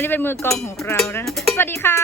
นนี้เป็นมือกลองของเรานะคะสวัสดีค่ะ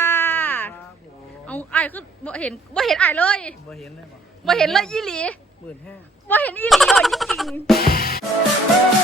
ครับผมเอาไอ้ายคือบ่เห็นบ่เห็นไอ้ายเลยบ่เห็นเลยบ่บ่เห็นเลยยี่หลีหมื่นห้าบ่เห็นยี่หลีอะจริง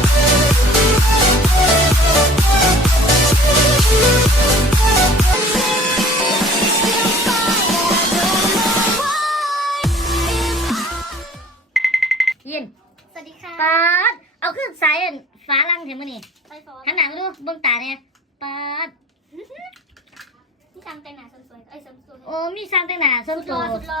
ยินสวัสดีค่ะปาดเอาขึ้นสายอันฟ้าลังเห็นมั้ยนี่ไฟโฟนหันหน้ามาดูเบิ่งตาเนี่ยปาดนี่ทำแต่งหน้าสวยๆเอ้ยสวยๆโอ้มีสร้างแต่งหน้าส้มสุดโตรอสุดรอ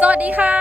สวัสดีค่ะ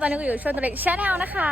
ตอนนี้ก็อยู่ช่วงตัวเล็กชาแนลนะคะ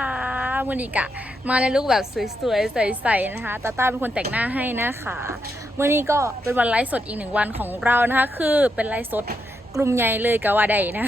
มูนิกะ มาในลุคแบบสวยๆใสๆนะคะตาต้าเป็นคนแต่งหน้าให้นะคะเมื่อนี้ก็เป็นวันไลฟ์สดอีกหนึ่งวันของเรานะคะ คือเป็นไลฟ์สดกลุ่มใหญ่เลยก็ว่าได้นะ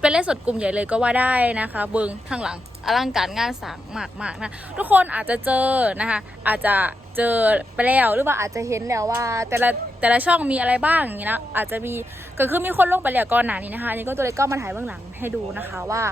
เป็นไลฟ์สดกลุ่มใหญ่เลยก็ว่าได้นะคะ เบิงข้างหลังอลังการงานสร้างมากๆนะทุกคนอาจจะเจอนะคะ อาจจะเจอไปแล้วหรือว่าอาจจะเห็นแล้วว่า แต่ละแต่ละช่องมีอะไรบ้างอย่างนี้นะอาจจะมีก็คือมีคนลงไปแล้วก่อนหน้านี้นะคะนี่ก็ตัวเล็กก็มาถ่ายเบื้องหลังให้ดูนะคะ ว่า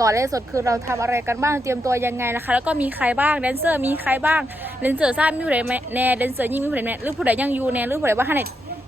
ก่อนเล่นสดคือเราทำอะไรกันบ้างเตรียมตัวยังไงนะคะ แล้วก็มีใครบ้างแดนเซอร์มีใครบ้างแดนเซอร์ทราบมีผู้ใดไหมแน่แดนเซอร์ยิ่งมีผู้ใดแน่หรือผู้ใดยังอยู่แน่หรือผู้ใดว่าให้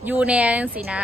ยูแน่จังสินะ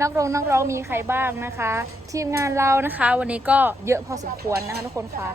นักร้องนักร้องมีใครบ้างนะคะ ทีมงานเรานะคะ วันนี้ก็เยอะพอสมควรนะคะทุกคนค่ะ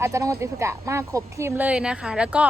อาจจะต้องติฝึกะมากครบทีมเลยนะคะ แล้วก็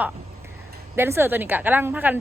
แดนเซอร์ตัวนี้กะกำลังพากัน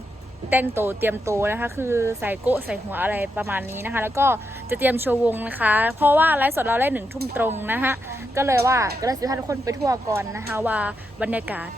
แต่งตัวเตรียมตัวนะคะ คือใส่โกะใส่หัวอะไรประมาณนี้นะคะ แล้วก็จะเตรียมโชว์วงนะคะ เพราะว่าไลฟ์สดเราเล่หนึ่งทุ่มตรงนะคะก็เลยว่าก็เลยจะพาทุกคนไปทั่วก่อนนะคะ ว่าบรรยากาศ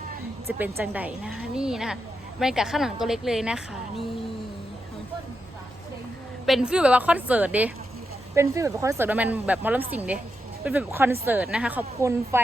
จะเป็นจังใดนะคะนี่นะคะบรรยากาศข้างหลังตัวเล็กเลยนะคะ นี่ เป็นฟิลแบบว่าคอนเสิร์ตเดเป็นฟิลแบบคอนเสิร์ตมันแบบมอลำสิงเดเป็นแบบคอนเสิร์ตนะคะ ขอบคุณไฟ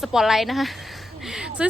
สปอตไลท์นะคะ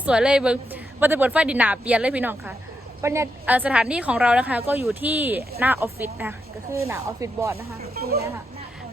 สวยๆเลยเบิ้งมันจะเปิดไฟดินาเปลี่ยนเลยพี่น้องค่ะบรรยากเอ่อสถานที่ของเรานะคะ ก็อยู่ที่หน้าออฟฟิศนะก็คือหน้าออฟฟิศบอร์ดนะคะนี่นะคะ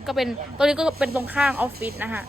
ก็เป็นตรงนี้ก็เป็นตรงข้างออฟฟิศนะคะ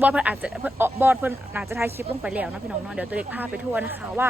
บอร์ดเพิ่นอาจจะเพิ่นบอร์ดเพิ่นอาจจะถ่ายคลิปลงไปแล้วนะพี่น้องเนาะเดี๋ยวตัวเล็กพาไปทั่วนะคะว่า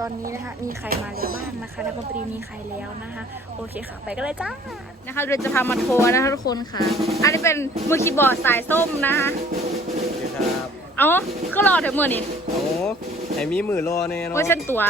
ตอนนี้นะคะมีใครมาแล้วบ้างนะคะนักดนตรีมีใครแล้วนะคะโอเคค่ะ ไปกันเลยจ้านะคะเราจะพามาทัวร์นะคะทุกคนค่ะ อันนี้เป็นมือคีย์บอร์ดสายส้มนะคะสวัสดีครับเอาก็รอเถอะมือนี่โอ้ให้มีมือรอแน่เนาะว่าฉันตัว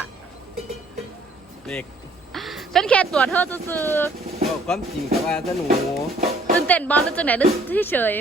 เด็กฉันแค่ตัวเธอซื้อก็ความจริงกับว่าถ้าหนูๆตื่นเต้นบอลหรือจังไหนหรือที่เฉย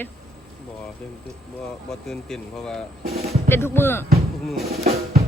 บ่ตื่นตื่นบ่บ่ตื่นเต้นเพราะว่าเล่นทุกมือทุกมือ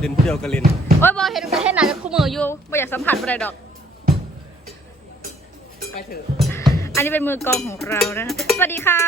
เล่นเที่ยวก็เล่น โอ้ยบอลเห็นประเทศไหนกับคู่มืออยู่ไม่อยากสัมผัสอะไรดอก ไปเถอะอันนี้เป็นมือกลองของเรานะคะสวัสดีค่ะ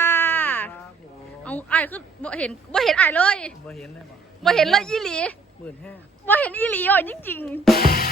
ครับผมเอาไอ้ายคือบ่เห็นบ่เห็นไอ้ายเลยบ่เห็นเลยบ่บ่เห็นเลยยี่หลีหมื่นห้าบ่เห็นยี่หลีอะจริง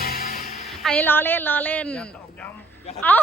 ๆอันนี้ล้อเล่นล้อเล่นย้ำตอกย้ำเอ้า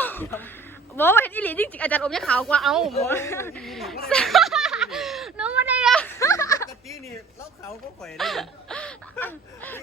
บอกว่าเห็นอีหลีจริงๆอาจารย์อมยังขาวกว่าเอ้านึกว่าได้อะป กตินี่เล่าเขาก็ข่อยได้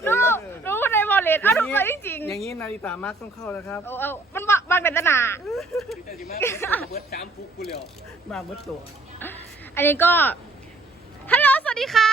รู้รู้ว่าในบอลเลนอ้าวถูกเลยจริงอย่างนี้นาฬิตามาร์กต้องเข้าแล้วครับๆโอ้เอามันบางบางเป็นตนาเบิดสามฟุกกูเร็วมาเบิดตัว อันนี้ก็ฮัลโหลสวัสดีค่ะ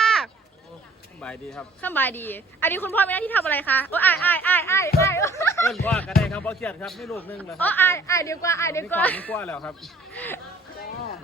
สบายดีครับสบายดี อันนี้คุณพ่อมีหน้าที่ทำอะไรคะโอ้ยอายอายอายอายอายเอิ้นว่าก็ได้ครับบ่เครียดครับนี่ลูกนึงนะคโอ้รับอายอายเดี๋ยวกว่าอายเดี๋ยวกว่านี่กว่าแล้วครับ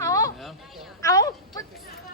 เอาเอาเอาจังซั่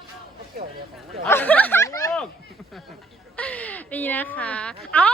นี่นะคะ เอ้า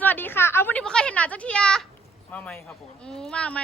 สวัสดีค่ะ เอาวันนี้ไม่เคยเห็นหน้าเจ้าเทียมาไหมครับผม อืมมาไหม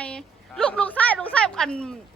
ลูกลูกไส้ลูกไส้อัน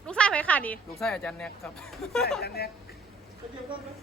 ลูกไส้ไปค่ะนี่ลูกไส้อาจารย์แน็กครับลูกไส้อาจารย์แน็ก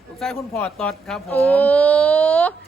ลูกไส้คุณพอตอดครับผมโอ้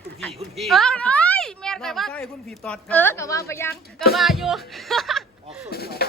คุณพี่คุณพี่เออเอ้ยแม่นน้แต่ว่าไส้คุณพี่ตอดครัเออกะว่าไปยังกะว่าอยู่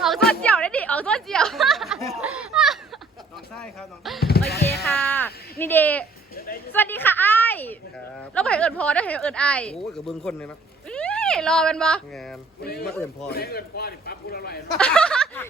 ออกโซเจียวได้ดิออกโซเจียวน้องไส้ครับน้องไส้ นี่เดย์สวัสดีค่ะไอ้ายครับแล้วไปเอิญพอได้เห็นเอิญไอ้ายโอ้ยกับเบิ้งคนเลยนะอี้รอเป็นบ่ งานมาเอื่นพอเลย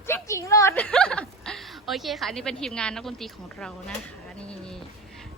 ชิจริงโลดโอเคค่ะ อันนี้เป็นทีมงานนักดนตรีของเรานะคะนี่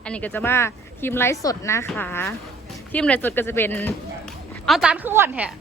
อันนี้ก็จะมาทีมไลฟ์สดนะคะ ทีมไลฟ์สดก็จะเป็น เอาจานขึ้นอ้วนแทะ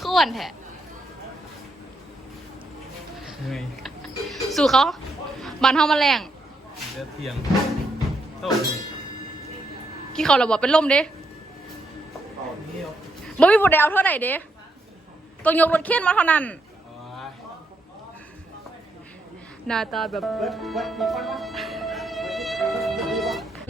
ขึ้นอ้วนแทะเหนื่อยสู่เขาบานเฮามาแรง เดือดเทียงโต้กี่เขาเราบอกเป็นลมเด้บ่มีผู้ใดเอาเท่าไหร่เด้ต้องยกรถเข็นมาเท่านั้นหน้าตาแบบ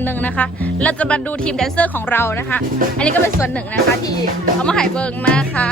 หนึ่งนะคะ เราจะมาดูทีมแดนเซอร์ของเรานะคะ อันนี้ก็เป็นส่วนหนึ่งนะคะ ที่เอามาหายเบิงนะคะ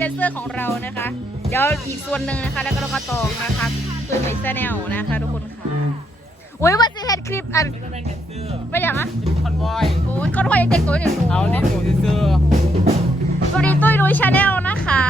อันนี้คือทีมแดนเซอร์ของเรานะคะ เดี๋ยวอีกส่วนหนึ่งนะคะ แล้วก็เรามาตองนะคะคือเมกซ์แนลนะคะทุกคนค่ะอุ้ยว่าจะเห็นคลิปอันนี่ก็เป็นแดนเซอร์ไม่อย่างนะคอนวอยโอ้ยก็ทอยเด็กตัวอย่างหนูเอาเน้นหมูเซอร์สวัสดีตุ้ยนุ้ยชาแนลนะคะ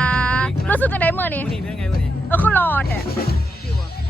รู้สึกจะได้เมื่อนี้วันนี้เป็นไงวันนี้เออเขารอแท้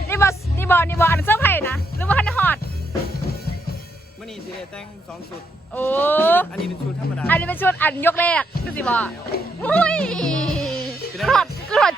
นี่บอสนี่บอสนี่บอสอันเสื้อร์ไผ่นะหรือว่าฮันฮอตวันนี้สิได้แต่งสองชุดโอ้อันนี้เป็นชุดธรรมดาอันนี้เป็นชุดอันยกแรกดูสิบออุ้ย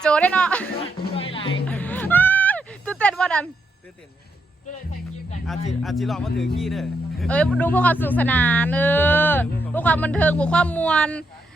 โจได้เนาะอ้าตื่นเต้นว่าดัน ตื่นเต้นอาจิอาจิลองมาถือขี้เด้อเอ้ยดูเพื่อความสนุกสนานเออเพื่อความบันเทิงเพื่อความมวล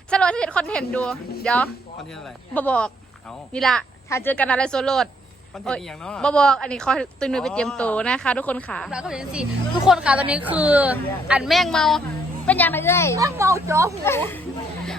ฉันรอที่เห็นคอนเทนต์ดู เดี๋ยวคอนเทนต์อะไรบบอกเอานี่ละถ้าเจอกันอะไรโซโลดคอนเทนต์อีกอย่างเนาะบบอกอันนี้คอยตุนนุยไปเตรียมตัวนะคะทุกคนค่ะแล้วก็เดี๋ยวสิทุกคนค่ะตอนนี้คือ อันแม่งเมาเป็นยังไงเอ้ยแม่งเมาจ้อหู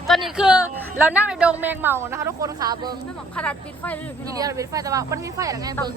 ตอนนี้คือเรานั่งในดงแมงเมานะคะทุกคนค่ะเบิ้งขนาดปิดไฟหรือพี่เดียวปิดไฟแต่ว่ามันมีไฟอะไรไงเบิ้ง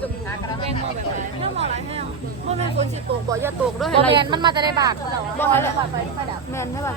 แมงเมาแบบไหนแมงเมาอะไรให้อะบ่แม่นคนสิตกบ่อย่าตกด้วยบ่แม่นมันมาจะได้บาดบ่ให้เลยไฟไฟดับแม่นใช่ป่ะ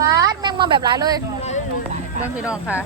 บาดแมงเมาแบบหลายเลยเบิ้งพี่น้องค่ะ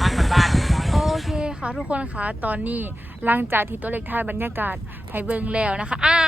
อ่านมันบ้านโอเคค่ะทุกคนค่ะตอนนี้หลังจากที่ตัวเล็กทายบรรยากาศไทยเบิงแล้วนะคะ อ้า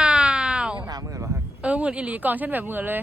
วหนามือเหรอครับเออหมือนอิลีกล่องเช่นแบบมือเลย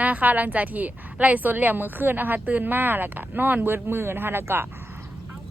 นะคะ หลังจากที่ไล่สนเหลี่ยมมือขึ้นนะคะ ตื่นมาแล้วก็นอนเบิดมือนะคะ แล้วก็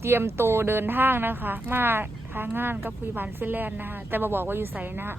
เตรียมโตเดินทางนะคะ มาทางงานกับผู้บานฟินแลนด์นะคะแต่มาบอกว่าอยู่ไสนะคะ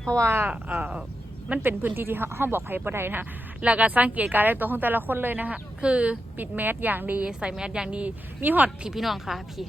เพราะว่าเออมันเป็นพื้นที่ที่ห้องบอกใครบ่ได้นะคะแล้วก็สังเกตการณ์ในตัวของแต่ละคนเลยนะคะคือปิดแมสอย่างดีใส่แมสอย่างดี มีหอดผีพี่น้องค่ะพี่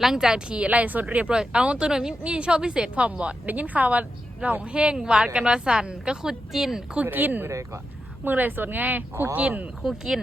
หลังจากที่ไล่สดเรียบร้อย เอาตัวหน่อยมีมีโชว์พิเศษพร้อมบอดได้ยินข่าวว่าร้องเพลงวานกันว่าสันก็คู่จินคู่กินมือใดก่อน มือไล่สดไงคู่กินคู่กิน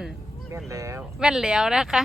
เล่นแล้ว แม่นแล้วนะคะ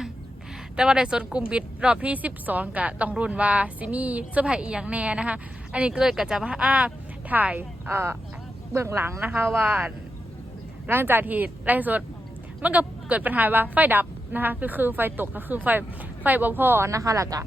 แต่ว่าไล่สดกลุ่มปิดรอบที่ 12กะต้องรุ่นว่าซิมีเสื้อผ้าอีกอย่างแน่นะคะ อันนี้ก็เลยก็จะมาอ้าถ่ายเอ่อเบื้องหลังนะคะว่าหลังจากที่ไล่สดมันก็เกิดปัญหาว่าไฟดับนะคะก็คือไฟตกก็คือไฟไฟบ่พอนะคะแล้วก็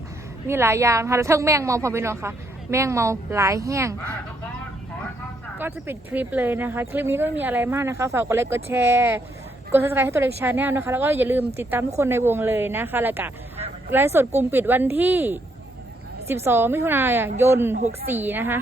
มีหลายอย่างนะคะแล้วเทิงแมงเมาพอพี่น้องค่ะ แมงเมาหลายแห้ง ก็จะปิดคลิปเลยนะคะ คลิปนี้ก็ไม่มีอะไรมากนะคะ ฝากกดไลค์กดแชร์กด subscribe ให้ตัวเล็กชาแนลนะคะ แล้วก็อย่าลืมติดตามทุกคนในวงเลยนะคะแล้วก็ไลฟ์สดกลุ่มปิดวันที่ 12 มิถุนายน 64 นะคะ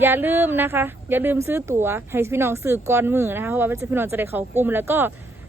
อย่าลืมนะคะ อย่าลืมซื้อตั๋วให้พี่น้องซื้อก่อนมือนะคะเพราะว่าพี่น้องจะได้เข้ากลุ่ม แล้วก็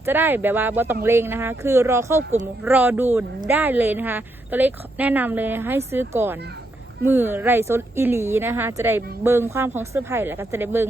จะได้แบบว่าบ่ต้องเลงนะคะ คือรอเข้ากลุ่มรอดูได้เลยนะคะ ตัวเล็กแนะนำเลยให้ซื้อก่อน มือไรซดอีหลีนะคะ จะได้เบิงความของเสื้อผ้าแล้วก็จะได้เบิง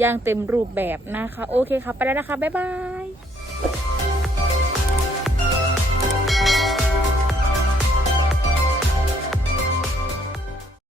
อย่างเต็มรูปแบบนะคะ โอเคค่ะ ไปแล้วนะคะ บ๊ายบาย